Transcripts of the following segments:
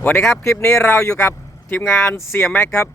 สวัสดีครับ คลิปนี้เราอยู่กับทีมงานเสียแม็กครับ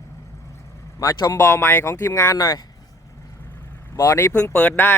มาชมบ่อใหม่ของทีมงานหน่อยบ่อนี้เพิ่งเปิดได้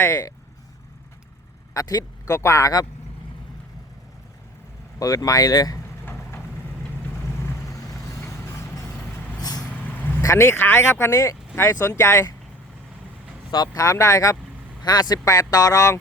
อาทิตย์กว่าๆครับ เปิดใหม่เลย คันนี้ขายครับคันนี้ใครสนใจ สอบถามได้ครับ 58 ต่อรอง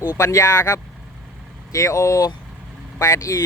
อู่ปัญญาครับ JO 8E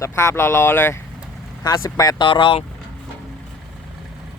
สภาพรอๆเลย 58 ต่อรอง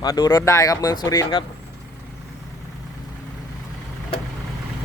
มาดูรถได้ครับเมืองสุรินทร์ครับ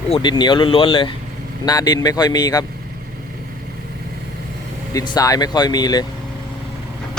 อู้ดินเหนียวล้วนๆเลย หน้าดินไม่ค่อยมีครับ ดินทรายไม่ค่อยมีเลย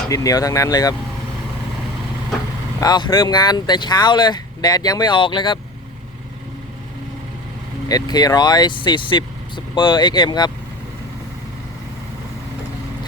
ดินเหนียวทั้งนั้นเลยครับเอาเริ่มงานแต่เช้าเลย แดดยังไม่ออกเลยครับ SK 140 Super XM ครับ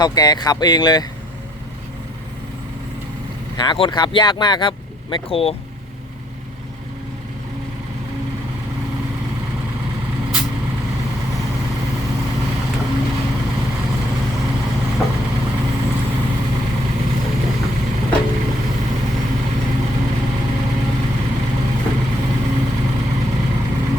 เท่าแกขับเองเลย หาคนขับยากมากครับ แมคโคร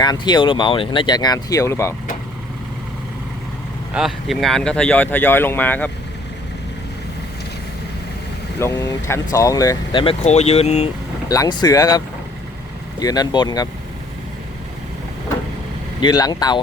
งานเที่ยวหรือเปล่าเนี่ยน่าจะงานเที่ยวหรือเปล่าอะทีมงานก็ทยอยทยอยลงมาครับ ลงชั้นสองเลย แต่แมคโครยืนหลังเสือครับ ยืนด้านบนครับ ยืนหลังเตา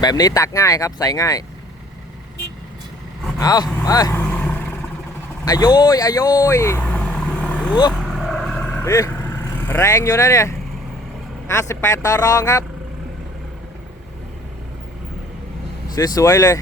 แบบนี้ตักง่ายครับใส่ง่าย เอาไป อายุยอายุยโอ้ดิแรงอยู่นะเนี่ย58ต่อรองครับ สวยๆเลย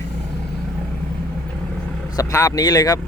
สภาพนี้เลยครับ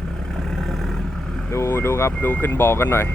ดูดูครับดูขึ้นบอกกันหน่อย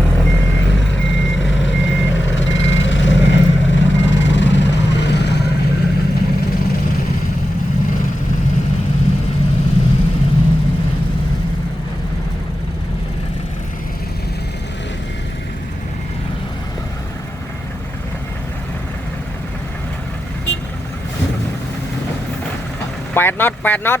แปดน็อตแปดน็อต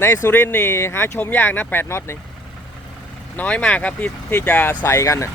ในสุรินทร์นี่หาชมยากนะแปดน็อตนี่น้อยมากครับที่ที่จะใส่กันอะ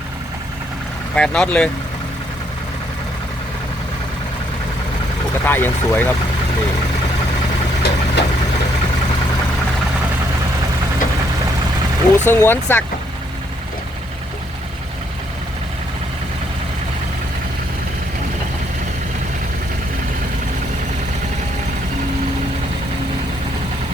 แปดน็อตเลยอุกระทะยังสวยครับนี่อูสงวนศักดิ์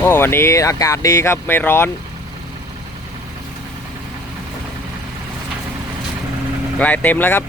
โอ้วันนี้อากาศดีครับไม่ร้อน กล้เต็มแล้วครับ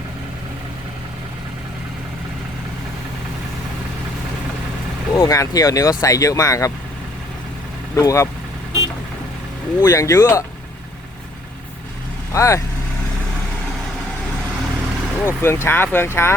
โอ้งานเที่ยวนี้ก็ใส่เยอะมากครับ ดูครับอู้อย่างเยอะเอ้ยโอ้เฟืองช้าเฟืองช้า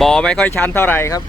บ่อไม่ค่อยชันเท่าไหร่ครับ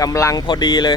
กำลังพอดีเลย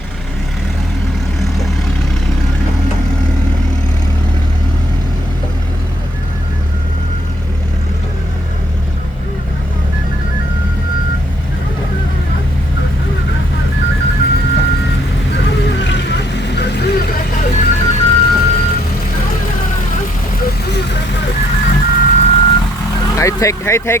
เทคไฮเทค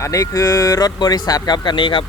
อันนี้คือรถบริษัทครับคันนี้ครับ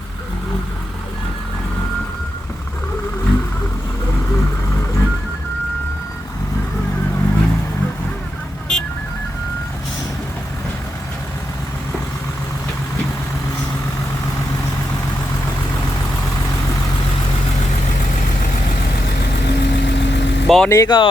บอนี้ก็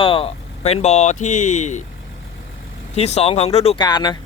เป็นบ่อที่ที่สองของฤดูกาลนะ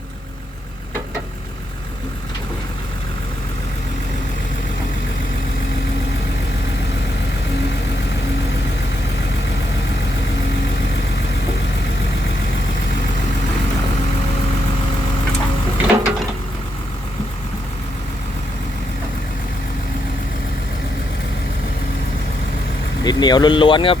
ดินเหนียวล้วนๆครับ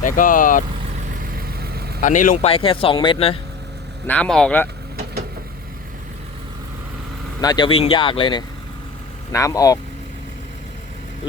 แต่ก็ อันนี้ลงไปแค่ 2 เมตรนะ น้ำออกแล้ว น่าจะวิ่งยากเลยเนี่ย น้ำออก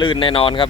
ลื่นแน่นอนครับ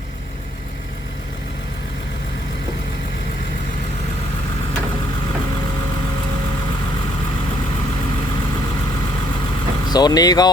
โซนนี้ก็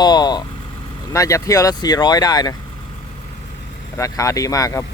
น่าจะเที่ยวละ400 ได้นะ ราคาดีมากครับ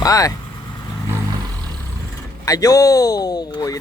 ไปอายุ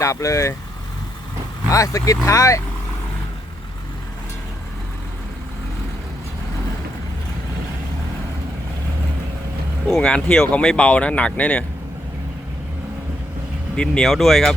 ดับเลยไปสกิดท้ายโอ้งานเที่ยวเขาไม่เบานะ หนักนะเนี่ย ดินเหนียวด้วยครับ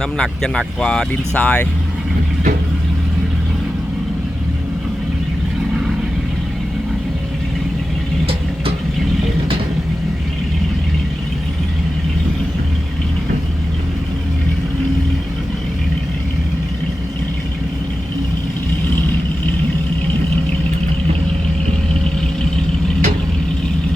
น้ำหนักจะหนักกว่าดินทราย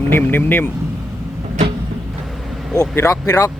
นิ่มนิ่มนิ่มนิ่มโอ้พี่ร็อกพี่ร็อก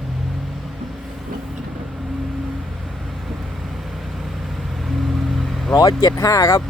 ร้อยเจ็ดห้าครับ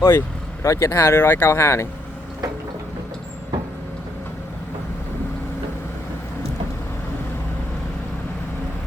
เอ้ยร้อยเจ็ดห้าหรือร้อยเก้าห้านี่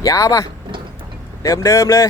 ยาวปะเดิมเดิมเลย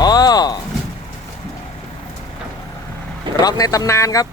อ๋อ็อกในตำนานครับ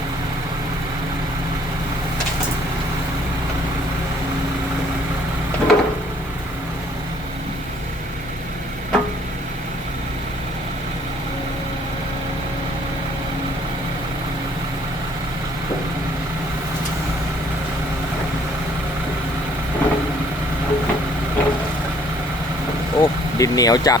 โอ้ ดินเหนียวจัด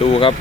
ดูครับ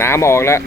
น้ำออกแล้ว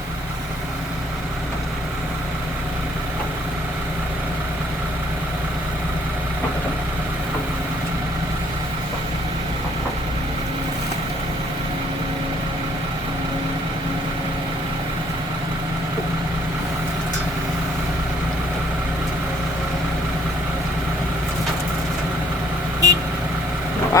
ไป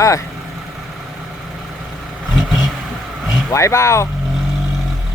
ไหวเปล่า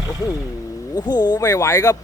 โอ้โหโอ้โหไม่ไหวครับ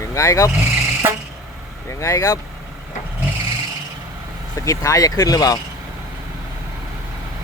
ยังไงครับยังไงครับสกิดท้ายจะขึ้นหรือเปล่า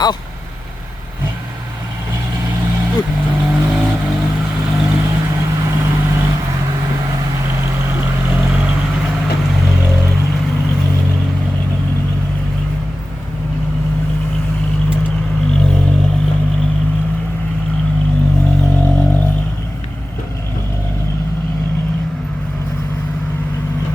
อุ๊ย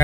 กัน